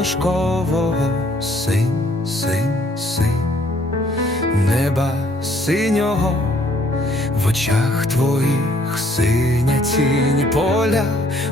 волошкового синь, синь, синь, неба синього, в очах твоїх синя тінь поля,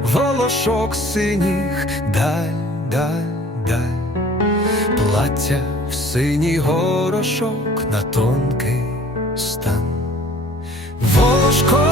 волошок синіх, даль, даль, даль, плаття в синій горошок на тонкий стан. Волошкові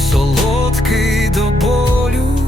солодкий до болю.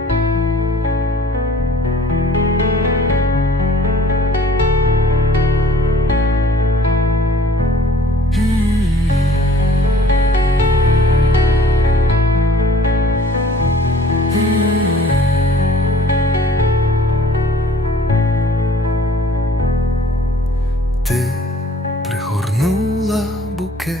Палке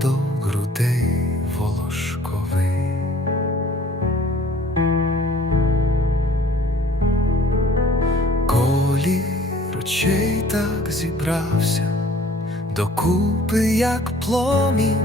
до грудей волошковий. Колір очей так зібрався, докупи, як пломінь,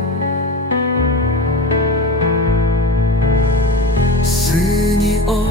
сині очі.